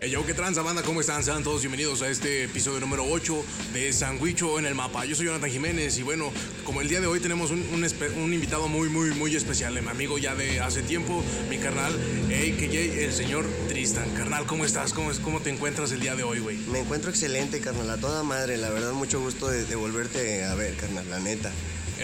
Hey yo, ¿qué tranza banda? ¿Cómo están? Sean todos bienvenidos a este episodio número 8 de Sandwicho en el Mapa. Yo soy Jonathan Jiménez y bueno, como el día de hoy tenemos un, un espe- un invitado muy, muy, muy especial, mi amigo ya de hace tiempo, mi carnal, AKJ, el señor Tristan. Carnal, ¿cómo estás? ¿Cómo, es, cómo te encuentras el día de hoy, güey? Me encuentro excelente, carnal, a toda madre. La verdad, mucho gusto de, de volverte a ver, carnal, la neta.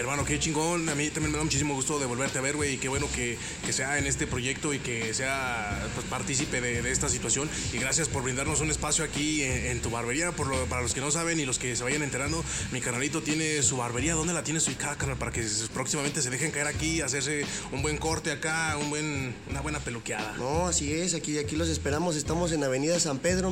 Hermano, qué chingón. A mí también me da muchísimo gusto de volverte a ver, güey. Y qué bueno que, que sea en este proyecto y que sea pues, partícipe de, de esta situación. Y gracias por brindarnos un espacio aquí en, tu barbería. Por lo- para los que no saben y los que se vayan enterando, mi canalito tiene su barbería. ¿Dónde la tiene su ubicada, carnal? Para que próximamente se dejen caer aquí, hacerse un buen corte acá, un buen, una buena peluqueada. No, así es, aquí, aquí los esperamos. Estamos en Avenida San Pedro,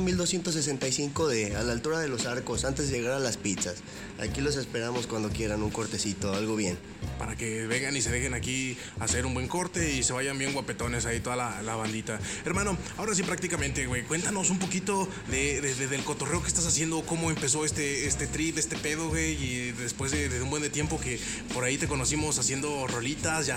1265 de, a la altura de los arcos, antes de llegar a las pizzas. Aquí los esperamos cuando quieran, un cortecito, algo bien. para que vengan y se dejen aquí hacer un buen corte y se vayan bien guapetones ahí toda la, la bandita. Hermano, ahora sí prácticamente, güey, cuéntanos un poquito de, de- de- del cotorreo que estás haciendo, cómo empezó este, este trip, este pedo, güey, y después de, un buen de tiempo que por ahí te conocimos haciendo rolitas, ya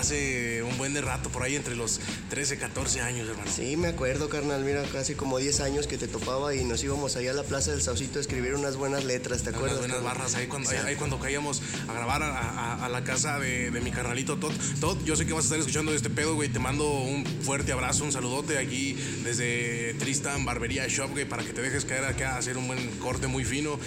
hace un buen de rato, por ahí entre los 13, 14 años, hermano. Sí, me acuerdo, carnal. Mira, casi como 10 años que te topaba y nos íbamos allá a la Plaza del Saucito a escribir unas buenas letras, ¿te Unas acuerdas? buenas carnal? barras ahí cuando, ahí- ahí cuando caíamos a grabar a, a- a la casa de, de mi carnalito Todd. Todd, yo sé que vas a estar escuchando este pedo, güey. Te mando un fuerte abrazo, un saludote aquí desde Tristan Barbería Shop, güey, para que te dejes caer acá a hacer un buen corte muy fino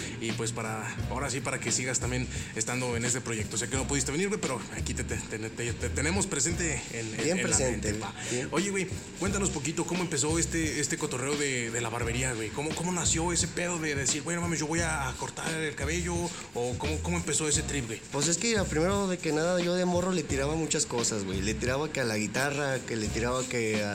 y pues para, ahora sí, para que sigas también estando en este proyecto. Sé que no pudiste venir, güey, pero aquí te, te- te- te- te tenemos presente en, en- Bien en la presente, mente, pa. bien. Oye, güey, cuéntanos poquito cómo empezó este, este cotorreo de, de la barbería, güey. ¿Cómo, ¿Cómo nació ese pedo de decir, bueno, mames, yo voy a cortar el cabello? ¿O cómo, cómo empezó ese trip, güey? Pues es que primero de que nada yo de morro le tiraba muchas cosas, güey. Le tiraba que a la guitarra, que le tiraba que a-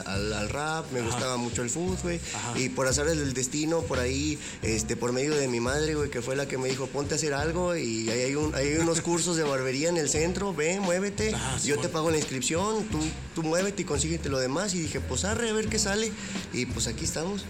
al, al rap, me gustaba mucho el fútbol, güey. Ajá. Y por azares del destino, por ahí, este, por medio de mi madre, güey, que fue la que me dijo, ponte a hacer algo y ahí hay, un, hay unos cursos de barbería en el centro, ve, muévete, Ah, sí, yo bueno. te pago la inscripción, tú, tú muévete y consíguete lo demás. Y dije, pues arre, a ver qué sale. Y pues aquí estamos.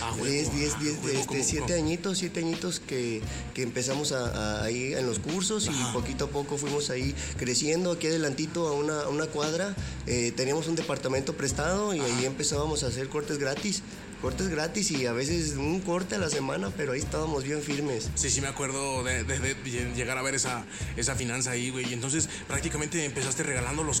Ah, huevo, 10, 10, ah, 10, huevo, este, ¿cómo- siete cómo? añitos, siete añitos que, que empezamos a, a- ahí en los cursos Ajá. y poquito a poco fuimos ahí creciendo. Aquí adelantito a una, a una cuadra eh, teníamos un departamento prestado y ahí empezábamos a hacer cortes gratis. Cortes gratis y a veces un corte a la semana, pero ahí estábamos bien firmes. Sí, sí me acuerdo de, de- de llegar a ver esa, esa finanza ahí, güey. Y entonces prácticamente empezaste regalando los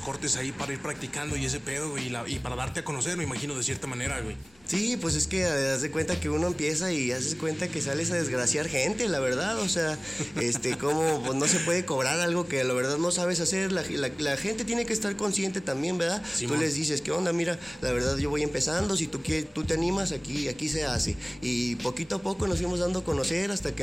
cortes ahí para ir practicando y ese pedo, güey. Y, la- y para darte a conocer, me imagino, de cierta manera, güey. Sí, pues es que eh, haz de cuenta que uno empieza y haces cuenta que sales a desgraciar gente, la verdad. O sea, este, como pues no se puede cobrar algo que la verdad no sabes hacer. La, la- la gente tiene que estar consciente también, ¿verdad? Tú les dices, ¿qué onda? Mira, la verdad yo voy empezando, si tú, tú te animas, aquí, aquí se hace. Y poquito a poco nos fuimos dando a conocer hasta que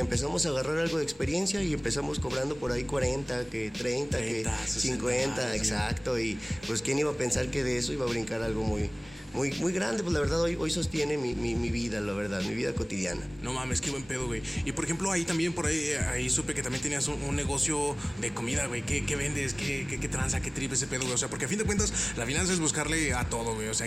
empezamos a agarrar algo de experiencia y empezamos cobrando por ahí 40, que 30, 30, que 60, 50, sí. exacto. Y pues quién iba a pensar que de eso iba a brincar algo muy... Muy, muy grande, pues la verdad hoy, hoy sostiene mi, mi, mi vida, la verdad, mi vida cotidiana. No mames, qué buen pedo, güey. Y por ejemplo, ahí también, por ahí, eh, ahí supe que también tenías un, un negocio de comida, güey. ¿Qué, qué vendes? ¿Qué, qué, qué tranza? ¿Qué trip ese pedo, güey? O sea, porque a fin de cuentas, la finanza es buscarle a todo, güey. O sea,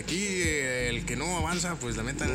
aquí eh, el que no avanza, pues la neta,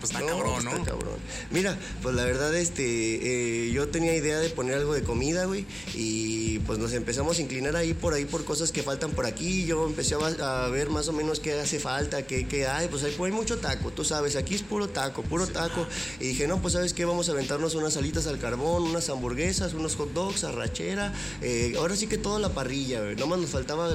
pues está cabrón, ¿no? Está cabrón. Mira, pues la verdad, este, eh, yo tenía idea de poner algo de comida, güey, y pues nos empezamos a inclinar ahí por ahí por cosas que faltan por aquí. Yo empecé a ver más o menos qué hace falta, qué, qué hay. Pues hay, hay mucho taco, tú sabes, aquí es puro taco, puro taco. Y dije, no, pues sabes qué, vamos a aventarnos unas alitas al carbón, unas hamburguesas, unos hot dogs, arrachera. eh, ahora sí que toda la parrilla, güey. Nomás nos faltaba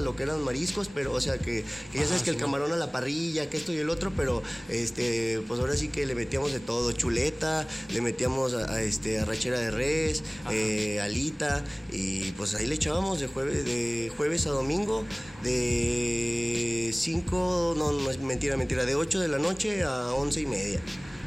lo que eran mariscos, pero, o sea, que, que ya Ajá, sabes que el camarón a la parrilla, que esto y el otro, pero este, pues ahora sí que le metíamos de todo, chuleta, le metíamos a, a, este arrachera de res, eh, alita, y pues ahí le echábamos de jueves, de jueves a domingo, de 5, no, no es mentira, mentira, de 8 de la noche a 11 y media.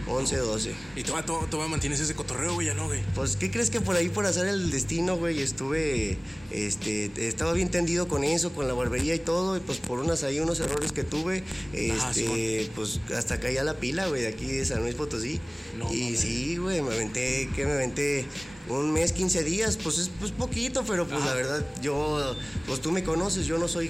11, 12. Y todavía, todavía mantienes ese cotorreo, güey, ya no, güey. Pues, ¿qué crees que por ahí, por hacer el destino, güey, estuve, este, estaba bien tendido con eso, con la barbería y todo, y pues por unas ahí, unos errores que tuve, este, pues hasta caía la pila, güey, de aquí de San Luis Potosí. No y sí, güey, me aventé, que me aventé un mes, 15 días, pues es pues poquito, pero pues Ajá. la verdad, yo, pues tú me conoces, yo no soy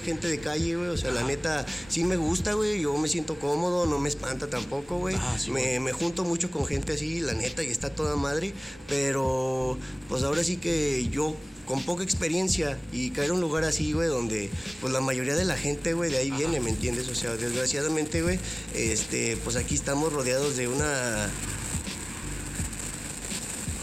gente de calle, güey, o sea, la neta, sí me gusta, güey, yo me siento cómodo, no me espanta tampoco, güey, sí, me, me junto mucho con gente así, la neta, y está toda madre, pero pues ahora sí que yo con poca experiencia y caer a un lugar así, güey, donde pues la mayoría de la gente, güey, de ahí viene, ¿me entiendes? O sea, desgraciadamente, güey, este, pues aquí estamos rodeados de una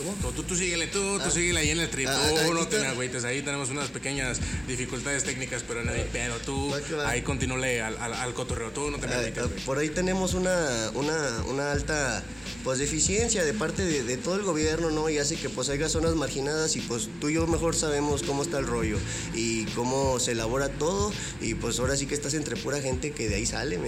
¿Cómo? Tú, tú, síguele, tú, tú ah. síguele ahí en el trip. Ah, no te me agüites. Ahí tenemos unas pequeñas dificultades técnicas, pero, nadie, pero tú ahí continúle al, al, al, cotorreo. Tú no te me ah, agüites. por ahí tenemos una, una, una alta pues deficiencia de parte de, todo el gobierno, ¿no? Y hace que pues haya zonas marginadas y pues tú y yo mejor sabemos cómo está el rollo y cómo se elabora todo y pues ahora sí que estás entre pura gente que de ahí sale, ¿me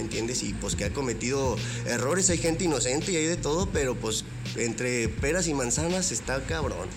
entiendes? Y pues que ha cometido errores, hay gente inocente y hay de todo, pero pues entre peras y manzanas está cabrón.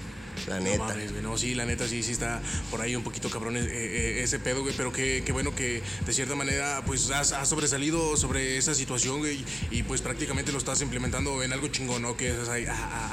La neta. No sí, la neta sí, sí está por ahí un poquito cabrón eh, eh, ese pedo, güey. Pero qué, qué, bueno que de cierta manera, pues has, sobresalido sobre esa situación, güey. Y pues prácticamente lo estás implementando en algo chingón, ¿no? Que es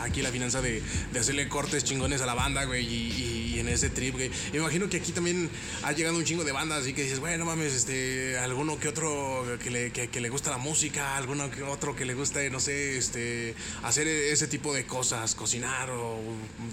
aquí la finanza de, de, hacerle cortes chingones a la banda, güey. Y, en ese trip, güey. Y me imagino que aquí también ha llegado un chingo de bandas, así que dices, bueno, mames, este, alguno que otro que le, que, le gusta la música, alguno que otro que le guste, no sé, este, hacer ese tipo de cosas, cocinar o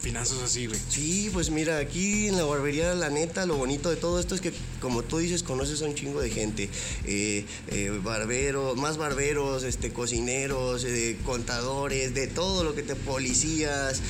finanzas así Sí, pues mira, aquí en la barbería, la neta, lo bonito de todo esto es que, como tú dices, conoces a un chingo de gente. Eh, eh, barberos, más barberos, este, cocineros, eh, contadores, de todo lo que te. policías,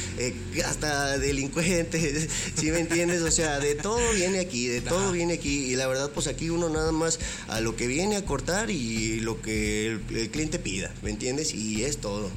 hasta delincuentes, ¿sí me entiendes? O sea, de todo viene aquí, de todo viene aquí. Y la verdad, pues aquí uno nada más a lo que viene a cortar y lo que el cliente pida, ¿me entiendes? Y es todo.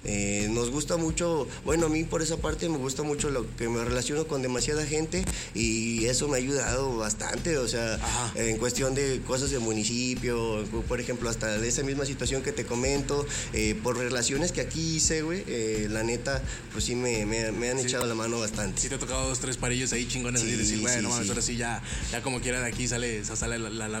Eh, nos gusta mucho, bueno, a mí por esa parte me gusta mucho lo que me relaciono con demasiada gente y eso me ha ayudado bastante, o sea, en cuestión de cosas de municipio, por ejemplo, hasta de esa misma situación que te comento, eh, por relaciones que aquí hice, güey, eh, la neta, pues sí me, han echado la mano bastante. Sí te ha tocado dos, tres parillos ahí chingones y decir, güey, no mames, ahora sí ya, ya como quiera de aquí sale, sale la,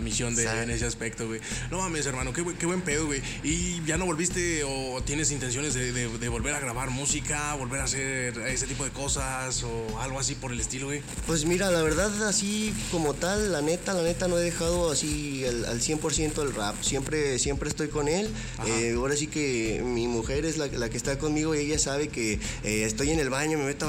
misión de, en ese aspecto, güey. No mames, hermano, qué, qué buen pedo, güey. ¿Y ya no volviste o tienes intenciones de de, volver a grabar música, volver a hacer ese tipo de cosas o algo así por el estilo, güey? Pues mira, la verdad, así como tal, la neta, la neta no he dejado así al 100% el rap. Siempre, siempre estoy con él. Eh, ahora sí que mi mujer es la, que está conmigo y ella sabe que eh, estoy en el baño, me meto a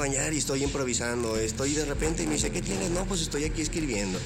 bañar y estoy improvisando. Estoy de repente y me dice, ¿qué tienes? No, pues estoy aquí escribiendo.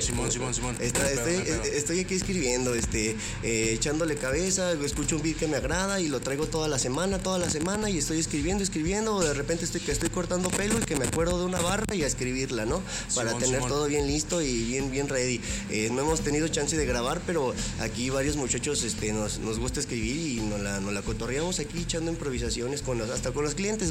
Simón, Simón, Simón. estoy, aquí escribiendo, este, eh, echándole cabeza, escucho un beat que me agrada y lo traigo toda la semana, toda la semana y estoy escribiendo, escribiendo, o de repente estoy que estoy cortando pelo y que me acuerdo de una barra y a escribirla, ¿no? Para tener todo bien listo y bien, bien ready. Eh, no hemos tenido chance de grabar, pero aquí varios muchachos este, nos, nos gusta escribir y nos la, nos la cotorreamos aquí echando improvisaciones con hasta con los clientes,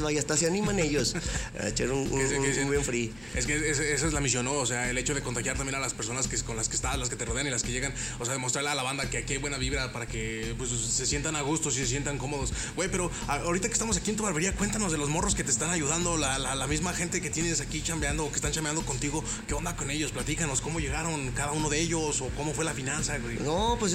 vaya, hasta se animan ellos a echar un, un, buen free. Es que esa es la misión, ¿no? O sea, el hecho de contagiar también a las personas que, con las que estás, las que te rodean y las que llegan, o sea, demostrarle a la banda que aquí hay buena vibra para que pues, se sientan a gusto, y se sientan cómodos. Güey, pero ahorita que estamos aquí en tu barbería, cuéntanos de los morros que te están ayudando, la, la, misma gente que tienes aquí chambeando o que están chambeando contigo, ¿qué onda con ellos? Platícanos cómo llegaron cada uno de ellos o cómo fue la finanza, güey. No, pues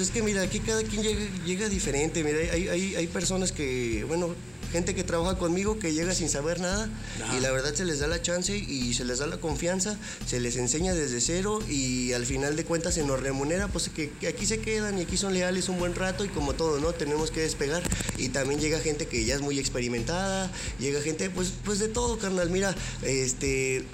es que mira, aquí cada quien llega, llega diferente, mira, hay, hay, hay personas que, bueno, gente que trabaja conmigo que llega sin saber nada y la verdad se les da la chance y se les da la confianza, se les enseña desde cero y al final de cuentas se nos remunera, pues que, aquí se quedan y aquí son leales un buen rato y como todo, ¿no? Tenemos que despegar y también llega gente que ya es muy experimentada, llega gente pues, pues de todo, carnal. Mira, este,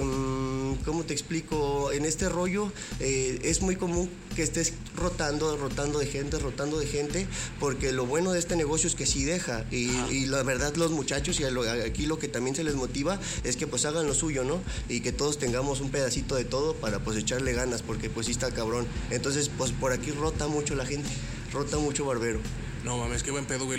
um, ¿cómo te explico? En este rollo eh, es muy común que estés rotando, rotando de gente, rotando de gente, porque lo bueno de este negocio es que sí deja y, y la verdad los muchachos y aquí lo que también se les motiva es que pues hagan lo suyo, ¿no? Y que todos tengamos un pedacito de todo para pues echarle ganas, porque pues sí está cabrón. Entonces pues por aquí rota mucho la gente, rota mucho barbero. No mames, qué buen pedo, güey.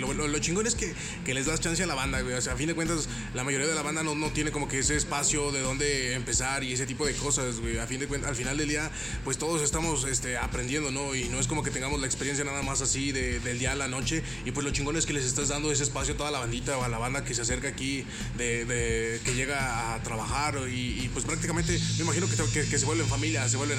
Lo, chingón es que, les das chance a la banda, güey. O sea, a fin de cuentas, la mayoría de la banda no, no tiene como que ese espacio de dónde empezar y ese tipo de cosas, güey. A fin de cuentas, al final del día, pues todos estamos este, aprendiendo, ¿no? Y no es como que tengamos la experiencia nada más así del día a la noche. Y pues lo chingón es que les estás dando ese espacio a toda la bandita o a la banda que se acerca aquí, de, que llega a trabajar. Y, pues prácticamente, me imagino que, que, se vuelven familia, se vuelven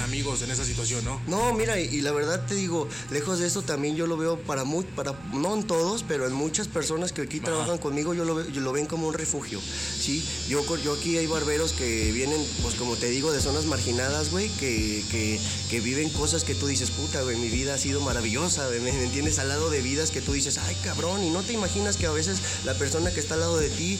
amigos en esa situación, ¿no? No, mira, y, la verdad te digo, lejos de eso también yo lo veo para, muy, para sea, no en todos, pero en muchas personas que aquí trabajan conmigo, yo lo, yo lo ven como un refugio, ¿sí? Yo, yo aquí hay barberos que vienen, pues como te digo, de zonas marginadas, güey, que, que, que viven cosas que tú dices, puta, güey, mi vida ha sido maravillosa, güey, ¿me me entiendes? Al lado de vidas que tú dices, ay, cabrón, y no te imaginas que a veces la persona que está al lado de ti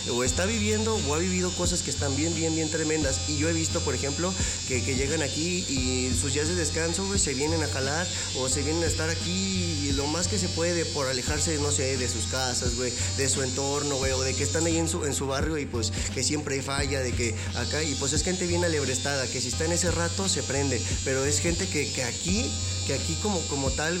o está viviendo o ha vivido cosas que están bien, bien, bien tremendas. Y yo he visto, por ejemplo, que, que llegan aquí y sus días de descanso, güey, se vienen a jalar o se vienen a estar aquí y lo más que se puede por alejarse, no sé, de sus casas, güey, de su entorno, güey, o de que están ahí en su, en su barrio y pues que siempre falla, de que acá, y pues es gente bien alebrestada, que si está en ese rato se prende, pero es gente que, que aquí que aquí como, como tal,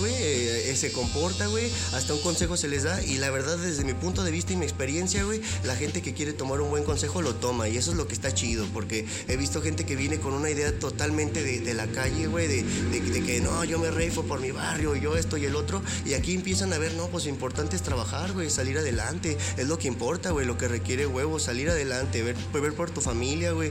güey, eh, se comporta, güey, hasta un consejo se les da y la verdad desde mi punto de vista y mi experiencia, güey, la gente que quiere tomar un buen consejo lo toma y eso es lo que está chido, porque he visto gente que viene con una idea totalmente de, de la calle, güey, de, de- de que no, yo me reifo por mi barrio, yo esto y el otro, y aquí empiezan a ver, no, pues lo importante es trabajar, güey, salir adelante, es lo que importa, güey, lo que requiere huevos, salir adelante, ver, ver por tu familia, güey,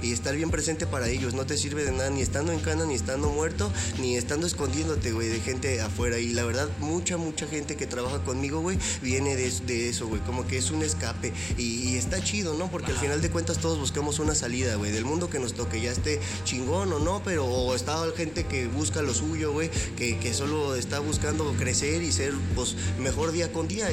y estar bien presente para ellos, no te sirve de nada, ni estando en cana, ni estando muerto, ni estando escondiéndote, güey, de gente afuera, y la verdad, mucha, mucha gente que trabaja conmigo, güey, viene de, de eso, güey, como que es un escape, y, y está chido, ¿no? Porque al final de cuentas todos buscamos una salida, güey, del mundo que nos toque, ya esté chingón o no, pero o está gente que busca lo suyo, güey, que, que solo está buscando crecer y ser, pues, mejor día con día,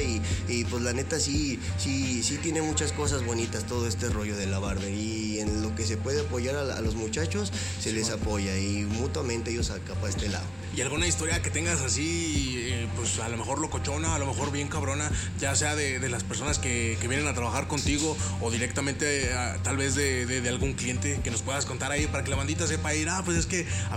y, y, pues la neta sí, sí, sí tiene muchas cosas bonitas todo este rollo de la barbería, y en lo que se puede apoyar a, a los muchachos, se les apoya, y mutuamente ellos acá para este lado. Y alguna historia que tengas así, eh, pues a lo mejor locochona, a lo mejor bien cabrona, ya sea de, de las personas que, que vienen a trabajar contigo o directamente ah, tal vez de, de- algún cliente que nos puedas contar ahí para que la bandita sepa ir, ah, pues es que a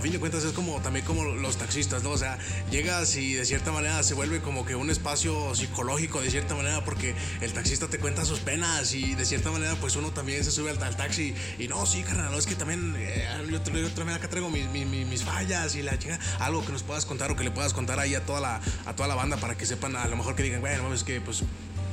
fin de cuentas es como también como los taxistas, ¿no? O sea, llegas y de cierta manera se vuelve como que un espacio psicológico de cierta manera porque el taxista te cuenta sus penas y de cierta manera pues uno también se sube al, al taxi y no, sí, carnal, no, es que también eh, yo, yo también acá traigo mis, mis- mis- fallas y la chica, algo que nos puedas contar o que le puedas contar ahí a toda la, a toda la banda para que sepan, a lo mejor que digan, bueno, es que pues,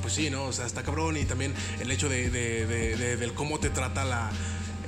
pues sí, ¿no? O sea, está cabrón y también el hecho de, de- de- de- del cómo te trata la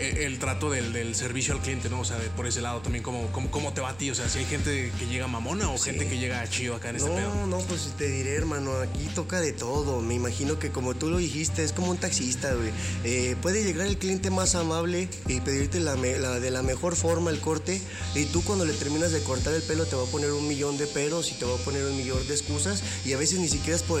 el trato del, del servicio al cliente, ¿no? O sea, de- por ese lado también, ¿cómo, cómo, cómo te va a ti? O sea, si hay gente que llega mamona o gente que llega chido acá en este pedo. No, no, pues te diré, hermano, aquí toca de todo. Me imagino que como tú lo dijiste, es como un taxista, güey. Eh, puede llegar el cliente más amable y pedirte la, la- de la mejor forma el corte y tú cuando le terminas de cortar el pelo te va a poner un millón de peros y te va a poner un millón de excusas y a veces ni siquiera es por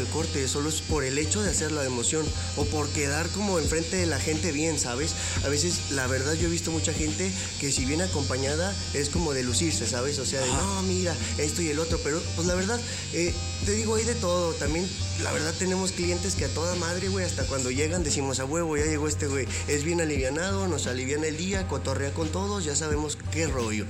el corte, solo es por el hecho de hacer la emoción o por quedar como enfrente de la gente bien, ¿sabes? A veces, la verdad, yo he visto mucha gente que si viene acompañada es como de lucirse, ¿sabes? O sea, de no, mira, esto y el otro, pero pues la verdad, eh, te digo, hay de todo. También, la verdad, tenemos clientes que a toda madre, güey, hasta cuando llegan decimos, a huevo, ya llegó este güey. Es bien alivianado, nos aliviana el día, cotorrea con todos, ya sabemos qué rollo,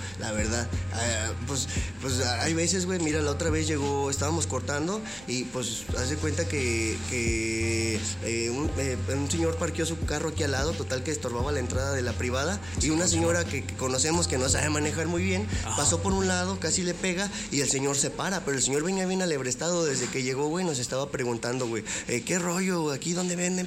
la verdad. Ah, pues, pues hay veces, güey, mira, la otra vez llegó, estábamos cortando y pues haz de cuenta que, que eh, un, eh, un señor parqueó su carro aquí al lado, total que estorbaba la entrada de la privada y una señora que, conocemos que no sabe manejar muy bien, pasó por un lado, casi le pega y el señor se para, pero el señor venía bien alebrestado desde que llegó, güey, nos estaba preguntando, güey, eh, ¿qué rollo? ¿Aquí dónde venden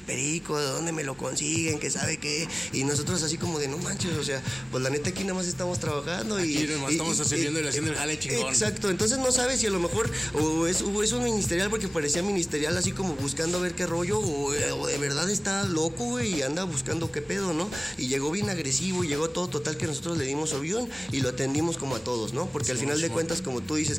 perico? ¿De dónde me lo consiguen? ¿Qué sabe qué? Y nosotros así como de, no manches, o sea, pues la neta aquí nada más estamos trabajando y... Aquí nomás y- estamos y- sirviendo y haciendo el jale chingón. Exacto, entonces no sabes si a lo mejor o es, o es un ministerial porque parecía ministerial así como buscando a ver qué rollo o, eh, o de verdad está loco, güey, y anda buscando qué pedo, ¿no? Y llegó bien agresivo, y llegó todo total que nosotros le dimos avión y lo atendimos como a todos, ¿no? Porque al final de cuentas, como tú dices,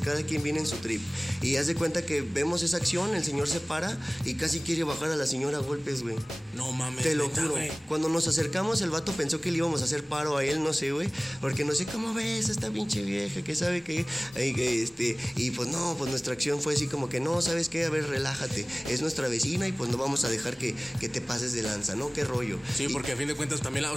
cada quien viene en su trip. Y haz de cuenta que vemos esa acción, el señor se para y casi quiere bajar a la señora a golpes, güey. No mames. Te lo juro. Cuando nos acercamos, el vato pensó que le íbamos a hacer paro a él, no sé, güey. Porque no sé cómo ves esta pinche vieja, que sabe que. este, y pues no, pues nuestra acción fue así como que no, ¿sabes qué? A ver, relájate. Es nuestra vecina y pues no vamos a dejar que, que te pases de lanza, ¿no? Qué rollo. Sí, Y- porque a fin de cuentas también, la, o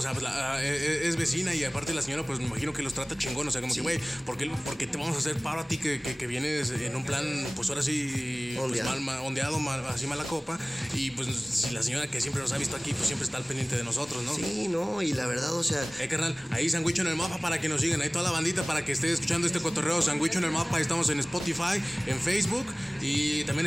sea, pues, la- es, es vecina y aparte la señora, pues me imagino que los trata chingón. O sea, como que, güey, ¿por qué, por qué te vamos a hacer paro a ti que, que, que vienes en un plan, pues ahora sí, pues, Ondeado. mal, mal- ondeado, mal- así mala copa? Y pues si la señora que siempre nos ha visto aquí, pues siempre está al pendiente de nosotros, ¿no? Sí, no, y la verdad, o sea, Eh, carnal, ahí Sandwicho en el mapa para que nos sigan. Ahí toda la bandita para que esté escuchando este cotorreo. Sandwicho en el mapa. Estamos en Spotify, en Facebook y también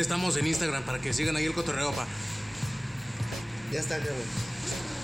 estamos en Instagram para que sigan ahí el cotorreo, pa. ya está, cabrón.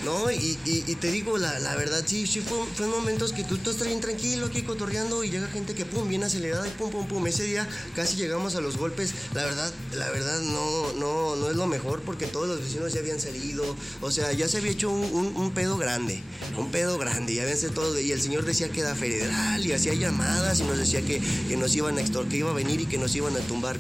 No, y, y, y te digo, la, la verdad, sí, sí, fue, fue momentos que tú, tú estás bien tranquilo aquí cotorreando y llega gente que, pum, bien acelerada y pum, pum, pum. Ese día casi llegamos a los golpes. La verdad, la verdad, no, no, no es lo mejor porque todos los vecinos ya habían salido. O sea, ya se había hecho un, un- pedo grande, un pedo grande. Ya habían todo. Y el señor decía que era federal y hacía llamadas y nos decía que, que nos iban a extor, que iba a venir y que nos iban a tumbar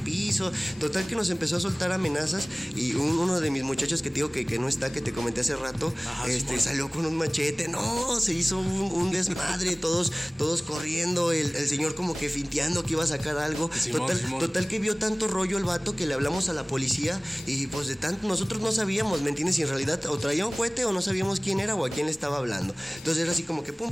piso. Total que nos empezó a soltar amenazas y un- uno de mis muchachos que te digo que, que no está, que te comenté hace rato, Ajá, este, salió con un machete. No, se hizo un, un desmadre, todos, todos corriendo, el, el señor como que finteando que iba a sacar algo. Simón, total, Simón. total que vio tanto rollo el vato que le hablamos a la policía y pues de tanto, nosotros no sabíamos, ¿me entiendes? Si en realidad o traía un cohete o no sabíamos quién era o a quién le estaba hablando. Entonces era así como que pum,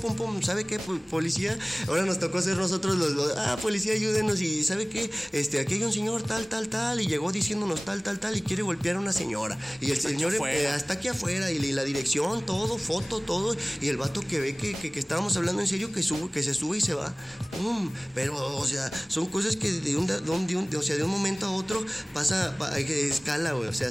pum, pum, ¿sabe qué? Policía, ahora nos tocó ser nosotros los, los- ah, policía, ayúdenos y ¿sabe qué? Este, aquí hay un señor tal, tal, tal y llegó diciéndonos tal, tal, tal y quiere golpear a una señora. Y el señor eh, afuera. hasta aquí afuera y la dirección, todo, foto, todo. Y el vato que ve que, que- que estábamos hablando en serio, que sube, que se sube y se va. ¡Pum! Pero, o sea, son cosas que de un, de un- de un- de- o sea, de un momento a otro pasa, pa- que escala, güey. O sea,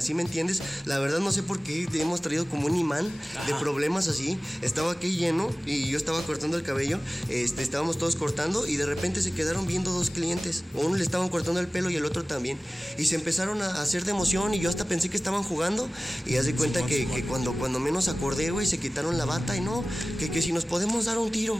¿sí me entiendes? La verdad no sé por qué hemos traído como un imán de Ajá. problemas así. Estaba aquí lleno y yo estaba cortando el cabello. Este, estábamos todos cortando y de repente se quedaron viendo dos clientes. Uno le estaban cortando el pelo y el otro también. Y se empezaron a hacer de emoción y yo hasta pensé que estaban jugando. Y haz de cuenta Simón, que, que cuando, cuando menos acordé, güey, se quitaron la bata y no, que, que si nos podemos dar un tiro.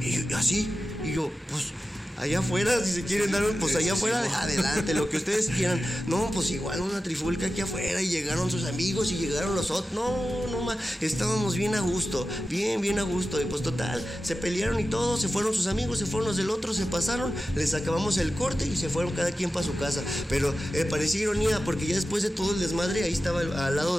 Y así, y yo, pues. Allá afuera, si se quieren dar un, pues allá afuera, adelante, lo que ustedes quieran. No, pues igual una trifulca aquí afuera y llegaron sus amigos y llegaron los otros. No, no más, estábamos bien a gusto, bien, bien a gusto. Y pues total, se pelearon y todo, se fueron sus amigos, se fueron los del otro, se pasaron, les acabamos el corte y se fueron cada quien para su casa. Pero eh, parecía ironía porque ya después de todo el desmadre, ahí estaba al, lado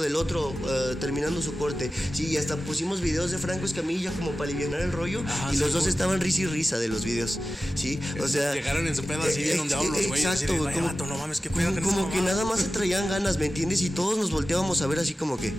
del otro eh, terminando su corte. Sí, y hasta pusimos videos de Franco Escamilla como para aliviar el rollo y los dos estaban risa y risa de los videos. Sí, o sea. Llegaron en su pedo así, bien eh, ondeados los eh, güeyes. Exacto, "Ay, como, vato, no mames, qué como, como que mamada". nada más se traían ganas, ¿me entiendes? Y todos nos volteábamos a ver así como que,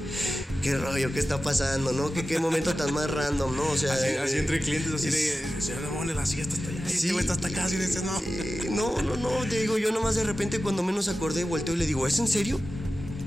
qué rollo, qué está pasando, ¿no? ¿Qué, qué momento tan más random, ¿no? O sea, Así, eh, así entre clientes, así de, señor Demone, la silla está hasta allá. Este güey está hasta acá, así de, "Este no. eh, no, no, no, te digo, yo nomás de repente cuando menos acordé, volteo y le digo, ¿es en serio?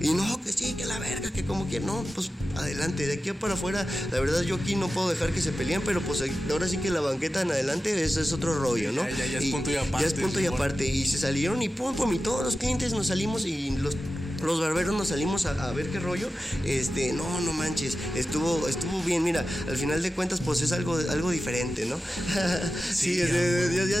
Y no, que sí, que la verga, que como que no, pues adelante, de aquí para afuera, la verdad yo aquí no puedo dejar que se peleen, pero pues ahora sí que la banqueta en adelante, eso es otro rollo, ¿no? Ya, ya, ya es punto y aparte, Ya es punto y aparte, y se salieron y pum, pum, y todos los clientes nos salimos y los... Los barberos nos salimos a, a ver qué rollo. Este, no, no manches. Estuvo, estuvo bien. Mira, al final de cuentas, pues es algo, algo diferente, ¿no? sí, ya, ya, ya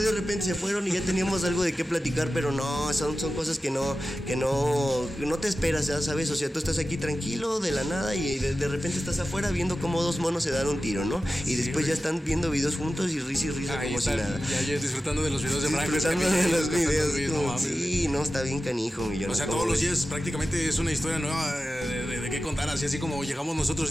de repente se fueron y ya teníamos algo de qué platicar, pero no, son, son cosas que no, que no, que no te esperas, ya sabes, o sea, tú estás aquí tranquilo de la nada y de, de repente estás afuera viendo cómo dos monos se dan un tiro, ¿no? Y Sí, después ya están viendo videos juntos y risa y risa Ahí como está, si nada. ya, disfrutando de los videos de Franco. Disfrutando de los videos. como- sí, no, está bien canijo, mi O sea, todos los días prácticamente es una historia nueva eh, de- qué contar, así así como llegamos nosotros,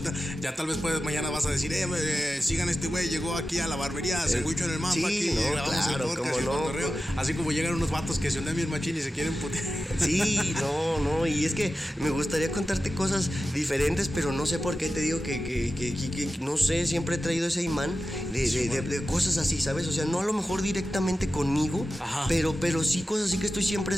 ahorita, ya tal vez pues, mañana vas a decir, eh, eh, sigan este güey, llegó aquí a la barbería, se enguicho en el mapa, sí, aquí no, grabamos claro, el podcast y el no, pues. así como llegan unos vatos que se hundan bien machín y se quieren putear. Sí, no, no, y es que me gustaría contarte cosas diferentes, pero no sé por qué te digo que, que, que- que- no sé, siempre he traído ese imán de, de- de- de cosas así, ¿sabes? O sea, no a lo mejor directamente conmigo, Ajá. pero, pero sí cosas así que estoy siempre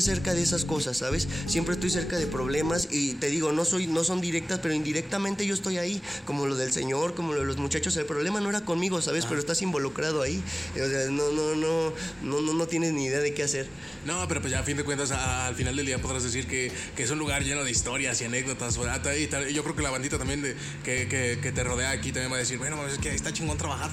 cerca de esas cosas, ¿sabes? Siempre estoy cerca de problemas y te digo, no soy, no son directas, pero indirectamente yo estoy ahí, como lo del señor, como lo de los muchachos. El problema no era conmigo, ¿sabes? Pero estás involucrado ahí. O sea, no, no, no, no, no, no tienes ni idea de qué hacer. No, pero pues ya a fin de cuentas, a- al final del día podrás decir que, que es un lugar lleno de historias y anécdotas. Y tal- yo creo que la bandita también de, que, que, que te rodea aquí también va a decir, bueno, mames, es que está chingón trabajar,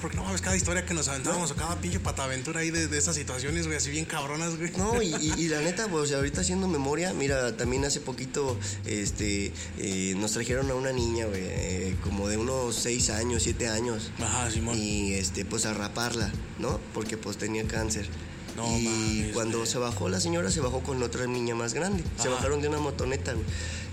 porque no mames, cada historia que nos aventábamos o cada pinche pataventura ahí de, de esas situaciones, güey, así bien cabronas, güey. No, y, y- y la neta, pues ahorita haciendo memoria, mira, también hace poquito este, eh, nos trajeron a una niña, güey, eh, como de unos 6 años, 7 años. Ajá, Simón. Y este, pues a raparla, ¿no? Porque pues tenía cáncer. No y mames, cuando güey. se bajó la señora, se bajó con otra niña más grande. Se Ajá. bajaron de una motoneta, güey.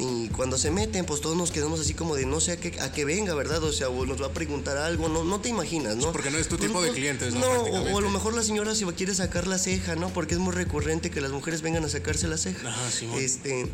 Y cuando se meten, pues todos nos quedamos así como de no sé a qué, a qué venga, ¿verdad? O sea, o nos va a preguntar algo, no, no te imaginas, ¿no? porque no es tu tipo de clientes, ¿no? No, o- a lo mejor la señora se quiere sacar la ceja, ¿no? Porque es muy recurrente que las mujeres vengan a sacarse la ceja. Ajá, Simón. Este.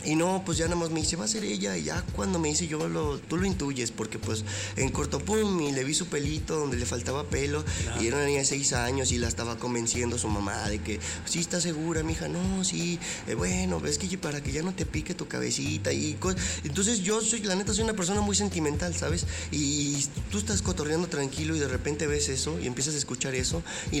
Y no, pues ya nada más me dice, va a ser ella. Y ya cuando me dice, yo lo, tú lo intuyes, porque pues en corto, pum, y le vi su pelito donde le faltaba pelo. Y era una niña de seis años y la estaba convenciendo su mamá de que, sí, está segura, mi hija, no, sí, eh, bueno, ves que para que ya no te pique tu cabecita. y Entonces yo soy, la neta, soy una persona muy sentimental, ¿sabes? Y tú estás cotorreando tranquilo y de repente ves eso y empiezas a escuchar eso. Y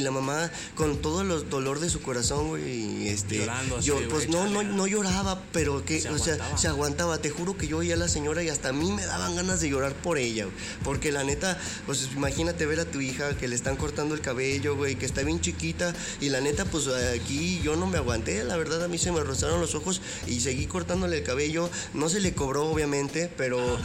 la mamá, con todo el dolor de su corazón, güey, este. Llorando, yo, pues no, no, no lloraba, pero que o sea, se aguantaba. Te juro que yo oía a la señora y hasta a mí me daban ganas de llorar por ella, Porque la neta, pues imagínate ver a tu hija que le están cortando el cabello, güey, que está bien chiquita. Y la neta, pues aquí yo no me aguanté. La verdad, a mí se me rozaron los ojos y seguí cortándole el cabello. No se le cobró, obviamente, pero,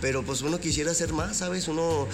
pero pues uno quisiera hacer más, ¿sabes? Uno,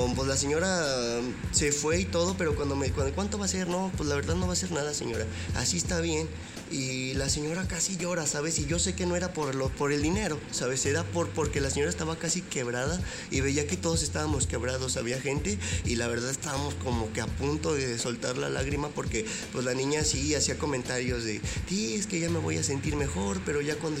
pues la señora um, se fue y todo, pero cuando me, cuando, ¿cuánto va a ser? No, pues la verdad no va a ser nada, señora. Así está bien y la señora casi llora, ¿sabes? Y yo sé que no era por, lo, por el dinero, ¿sabes? Era por, porque la señora estaba casi quebrada y veía que todos estábamos quebrados, había gente y la verdad estábamos como que a punto de soltar la lágrima porque pues la niña sí hacía comentarios de, sí, es que ya me voy a sentir mejor, pero ya cuando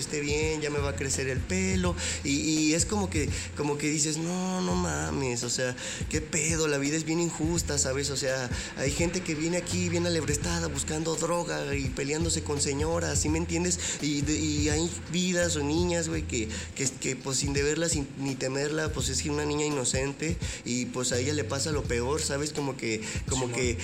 esté bien ya me va a crecer el pelo y, es como que, como que dices, no, no mames, o sea, qué pedo, la vida es bien injusta, ¿sabes? O sea, hay gente que viene aquí bien alebrestada buscando droga y peleándose con señoras, ¿sí me entiendes? Y, y hay vidas o niñas, güey, que, que, que, pues sin deberla ni temerla, pues es una niña inocente y pues a ella le pasa lo peor, ¿sabes? Como que, como que,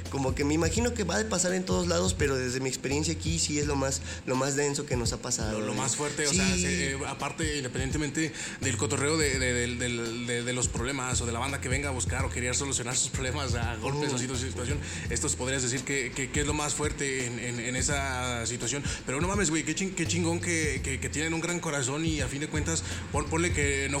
como que me imagino que va a pasar en todos lados, pero desde mi experiencia aquí sí es lo más, lo más denso que nos ha pasado. Lo, más fuerte, o sea, eh, aparte, independientemente del cotorreo de, de, de, los problemas o de la banda que venga a buscar o querer solucionar sus problemas a golpes o situación, esto podrías decir que, que, es lo más fuerte en, en, en esa situación. Pero no mames, güey, qué, chingón que, tienen un gran corazón y a fin de cuentas, ponle que no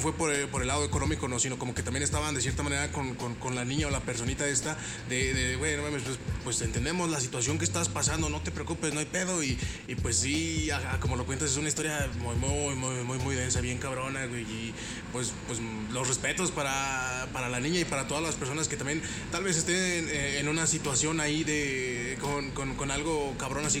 fue por, el lado económico, no, sino como que también estaban de cierta manera con, la niña o la personita esta de, güey, no mames, pues, pues, entendemos la situación que estás pasando, no te preocupes, no hay pedo. Y, pues sí, como lo cuentas, es una historia muy, muy, muy, muy, muy densa, bien cabrona, güey. Y pues, pues los respetos para, para la niña y para todas las personas que también tal vez estén en, una situación ahí de con, algo cabrón así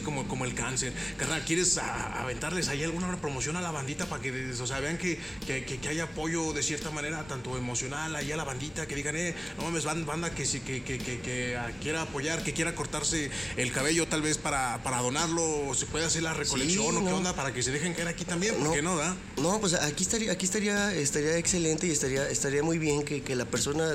como, como el cáncer. Carnal, ¿quieres aventarles ahí alguna promoción a la bandita para que, o sea, vean que, que, que, hay apoyo de cierta manera, tanto emocional, ahí a la bandita, que digan, eh, no mames, banda que, que, que, que, quiera apoyar, que quiera cortarse el cabello tal vez para, para donarlo, o se puede hacer la recolección o qué onda, para que se dejen caer aquí también, ¿por no, qué no, da? No, pues aquí estaría, aquí estaría, estaría excelente y estaría, estaría muy bien que, que la persona,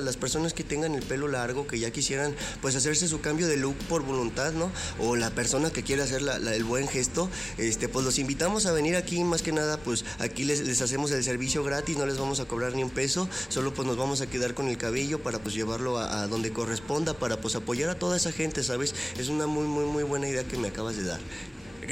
las personas que tengan el pelo largo, que ya quisieran pues hacerse su cambio de look por voluntad, ¿no? O la persona que quiera hacer la, el buen gesto, este, pues los invitamos a venir aquí, más que nada, pues aquí les, les, hacemos el servicio gratis, no les vamos a cobrar ni un peso, solo pues nos vamos a quedar con el cabello para pues llevarlo a, a donde corresponda, para pues apoyar a toda esa gente, ¿sabes? Es una muy, muy, muy buena idea que me acabas de dar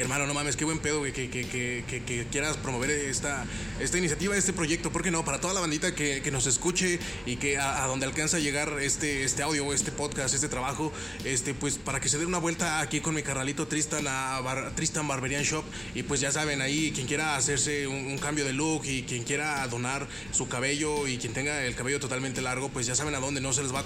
hermano, no mames, qué buen pedo, güey, que, que, que, que, quieras promover esta, esta iniciativa, este proyecto. ¿Por qué no? Para toda la bandita que, nos escuche y que a, donde alcanza a llegar este, este audio, este podcast, este trabajo, este, pues para que se dé una vuelta aquí con mi carnalito Tristan a Tristan Barberian Shop. Y pues ya saben, ahí quien quiera hacerse un, cambio de look y quien quiera donar su cabello y quien tenga el cabello totalmente largo, pues ya saben a dónde no se les va a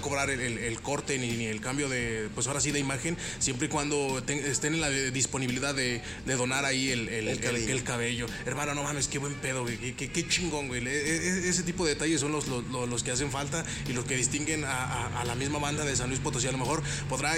cobrar el, corte ni, el cambio de, pues ahora sí, de imagen, siempre y cuando estén en la disponibilidad de de, donar ahí el, el, cabello. Hermano, no mames, qué buen pedo, güey. Qué, chingón, güey. E, e, ese tipo de detalles son los, los, que hacen falta y los que distinguen a, la misma banda de San Luis Potosí. A lo mejor podrá,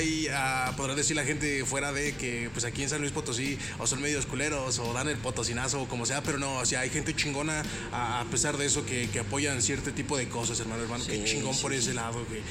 podrá decir la gente fuera de que pues aquí en San Luis Potosí o son medios culeros o dan el potosinazo o como sea, pero no, o sea, hay gente chingona a, pesar de eso que, apoyan cierto tipo de cosas, hermano, hermano. qué chingón por ese lado, güey.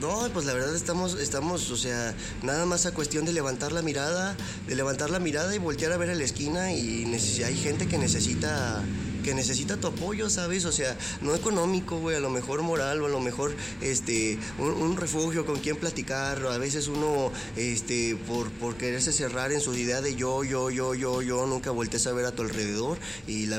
No, pues la verdad estamos, estamos, o sea, nada más a cuestión de levantar la mirada, de levantar la mirada y voltear a ver a la esquina y hay gente que necesita que necesita tu apoyo, ¿sabes? O sea, no económico, güey, a lo mejor moral o a lo mejor este, un, refugio con quien platicar. A veces uno, este, por, por quererse cerrar en su idea de yo, yo, yo, yo, yo, nunca voltees a ver a tu alrededor. Y la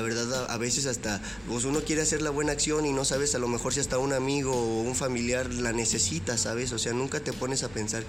verdad, a, veces hasta, pues uno quiere hacer la buena acción y no sabes a lo mejor si hasta un amigo o un familiar la necesita, ¿sabes? O sea, nunca te pones a pensar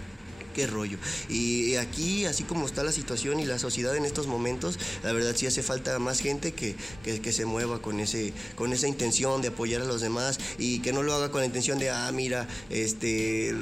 qué rollo. Y aquí, así como está la situación y la sociedad en estos momentos, la verdad sí hace falta más gente que, que, se mueva con, ese, con esa intención de apoyar a los demás y que no lo haga con la intención de, ah, mira, este,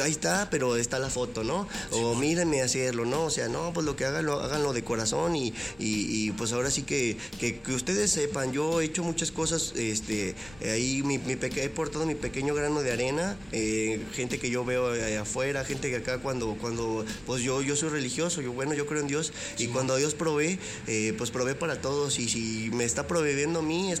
ahí está, pero está la foto, ¿no? O mírenme hacerlo, ¿no? O sea, no, pues lo que hagan, lo, háganlo de corazón y, y, pues ahora sí que, que, ustedes sepan, yo he hecho muchas cosas, este, ahí mi, mi he portado mi pequeño grano de arena, eh, gente que yo veo afuera, gente que acá cuando, cuando pues yo, yo soy religioso, yo bueno, yo creo en Dios y cuando Dios provee, eh, pues provee para todos y si me está proveyendo a mí es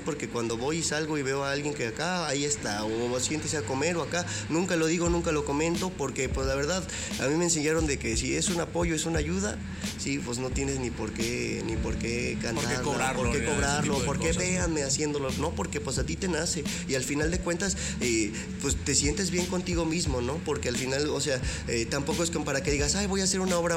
porque cuando voy y salgo y veo a alguien que acá, ahí está, o siéntese a comer o acá, nunca lo digo, nunca lo comento porque pues la verdad a mí me enseñaron de que si es un apoyo, es una ayuda, sí, pues no tienes ni por qué, ni por qué cantar, por qué cobrarlo, por qué, cobrarlo, por qué véanme haciéndolo, no, porque pues a ti te nace y al final de cuentas eh, pues te sientes bien contigo mismo, ¿no? Porque al final, o sea, eh, tampoco es como para que digas, ay, voy a hacer una obra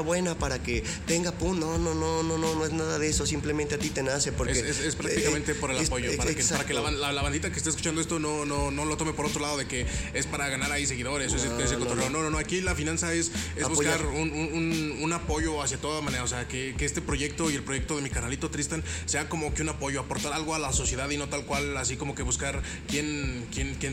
buena para que tenga pum, no, no, no, no, no, no es nada de eso, simplemente a ti te nace porque... Es, prácticamente eh, por el apoyo, para, que, la, bandita que esté escuchando esto no, no, no lo tome por otro lado de que es para ganar ahí seguidores, no, no, no, no, aquí la finanza es, es buscar un, un, un, apoyo hacia toda manera, o sea, que, que este proyecto y el proyecto de mi canalito Tristan sea como que un apoyo, aportar algo a la sociedad y no tal cual, así como que buscar quién, quién, quién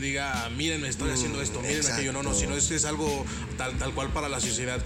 diga, miren, estoy haciendo esto, miren aquello, no, no, sino es, es algo tal, tal cual para la sociedad.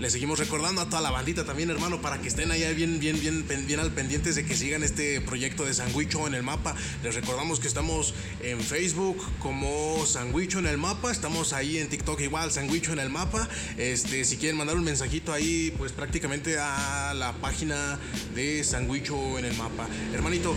Le seguimos recordando a toda la bandita también, hermano, para que estén allá bien, bien, bien, bien al pendientes de que sigan este proyecto de Sandwicho en el mapa. Les recordamos que estamos en Facebook como Sandwicho en el mapa. Estamos ahí en TikTok igual, Sandwicho en el mapa. Este, si quieren mandar un mensajito ahí, pues prácticamente a la página de Sandwicho en el mapa. Hermanito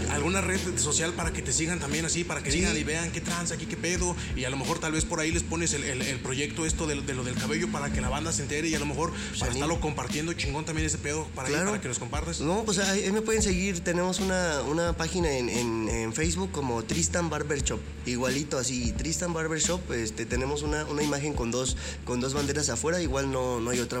alguna red social para que te sigan también así, para que sigan y vean qué trans aquí, qué pedo. Y a lo mejor tal vez por ahí les pones el, proyecto esto de, lo del cabello para que la banda se entere y a lo mejor para estarlo compartiendo chingón también ese pedo para, para que los compartas. No, pues ahí me pueden seguir. Tenemos una, una página en, en, Facebook como Tristan Barber Shop. Igualito así, Tristan Barber Shop. Este, tenemos una, una imagen con dos, con dos banderas afuera. Igual no, no hay otra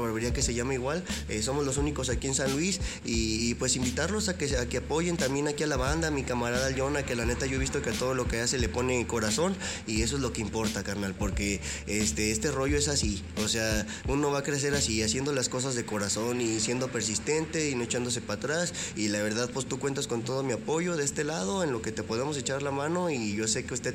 barbería que se llame igual. Eh, somos los únicos aquí en San Luis. Y, pues invitarlos a que, a que apoyen también aquí a la banda mi camarada Jonah, que la neta yo he visto que a todo lo que hace le pone corazón y eso es lo que importa, carnal, porque este, este rollo es así. O sea, uno va a crecer así, haciendo las cosas de corazón y siendo persistente y no echándose para atrás. Y la verdad, pues tú cuentas con todo mi apoyo de este lado, en lo que te podemos echar la mano y yo sé que usted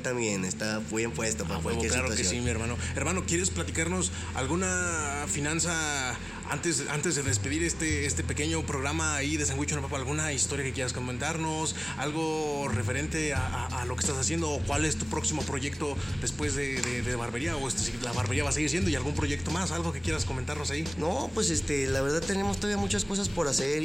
también está bien puesto para cualquier claro que sí, mi hermano. Hermano, ¿quieres platicarnos alguna finanza antes, antes de despedir este, este pequeño programa ahí de Sandwich Papa, ¿alguna historia que quieras comentarnos? ¿Algo referente a, lo que estás haciendo? ¿O cuál es tu próximo proyecto después de, barbería? ¿O este, la barbería va a seguir siendo? ¿Y algún proyecto más? ¿Algo que quieras comentarnos ahí? No, pues este, la verdad tenemos todavía muchas cosas por hacer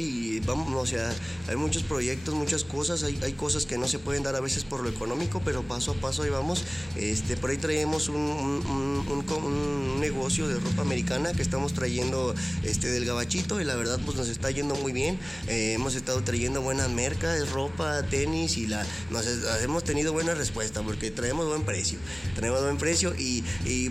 y vamos, o sea, hay muchos proyectos, muchas cosas, hay, hay cosas que no se pueden dar a veces por lo económico, pero paso a paso ahí vamos. Este, por ahí traemos un, un, un negocio de ropa americana que estamos trayendo este, del gabachito y la verdad pues nos está yendo muy bien. Eh, hemos estado trayendo buenas mercas, ropa, tenis y la, nos, hemos tenido buena respuesta porque traemos buen precio. Traemos buen precio y, y,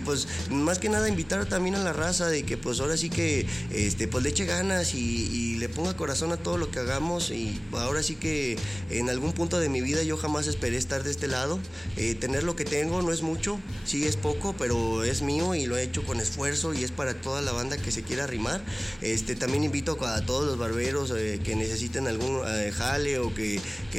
pues más que nada invitar también a la raza de que pues ahora sí que este, pues le eche ganas y, le ponga corazón a todo lo que hagamos y ahora sí que en algún punto de mi vida yo jamás esperé estar de este lado. Eh, tener lo que tengo no es mucho, sí es poco, pero es mío y lo he hecho con esfuerzo y es para toda la banda que se quiera arrimar. Este, también invito a todos los barberos eh, que necesiten algún eh, jale o que,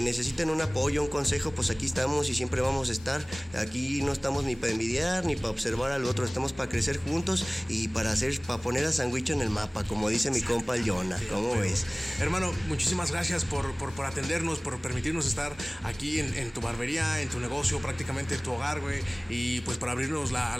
necesiten un apoyo, un consejo, pues aquí estamos y siempre vamos a estar. Aquí no estamos ni para envidiar ni para observar al otro, estamos para crecer juntos y para hacer, para poner a Sandwich en el mapa, como dice mi compa el Jonah. ¿Cómo ves? Hermano, muchísimas gracias por, por, atendernos, por permitirnos estar aquí en, tu barbería, en tu negocio, prácticamente en tu hogar, güey, y pues para abrirnos la,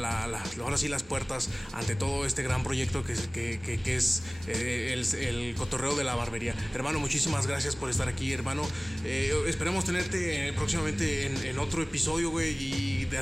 ahora sí las puertas ante todo este gran proyecto que, que, que, es eh, el, cotorreo de la barbería. Hermano, muchísimas gracias por estar aquí, hermano. Eh, esperemos tenerte próximamente en, otro episodio, güey, y de,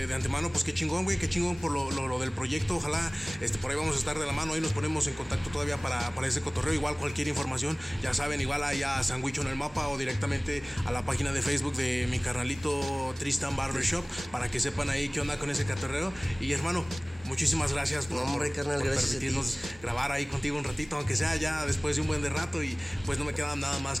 antemano, pues qué chingón, güey, qué chingón por lo, del proyecto. Ojalá este, por ahí vamos a estar de la mano, ahí nos ponemos en contacto todavía para, para ese cotorreo. Igual cualquier información, ya saben, igual allá Sandwicho en el mapa o directamente a la página de Facebook de mi carnalito Tristan Barbershop para que sepan ahí qué onda con ese cotorreo. Y hermano, muchísimas gracias por, hombre, carnal, gracias permitirnos grabar ahí contigo un ratito, aunque sea ya después de un buen de rato. Y pues no me queda nada más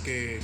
que,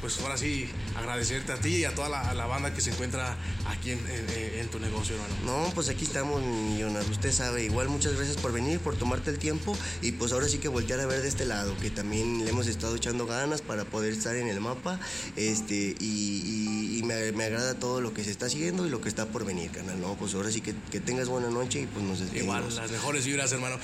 pues ahora sí, agradecerte a ti y a toda la, banda que se encuentra aquí en, tu negocio, hermano. No, pues aquí estamos, Jonas, usted sabe. Igual muchas gracias por venir, por tomarte el tiempo y pues ahora sí que voltear a ver de este lado, que también le hemos estado echando ganas para poder estar en el mapa. Este, y, me, me, agrada todo lo que se está haciendo y lo que está por venir, canal. No, pues ahora sí que, que tengas buena noche y pues nos despedimos. Igual, las mejores vibras, hermano.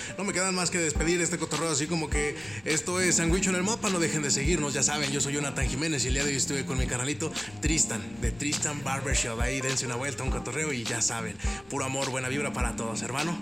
No me quedan más que despedir este cotorreo así como que esto es Sandwich en el mapa. No dejen de seguirnos, ya saben, yo soy Jonathan Jiménez y el día de hoy estuve con mi canalito Tristan, de Tristan Barbershop. Ahí dense una vuelta, un cotorreo y ya saben, puro amor, buena vibra para todos, hermano.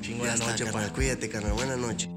Chingona noche. Cuídate, carnal. Buena noche.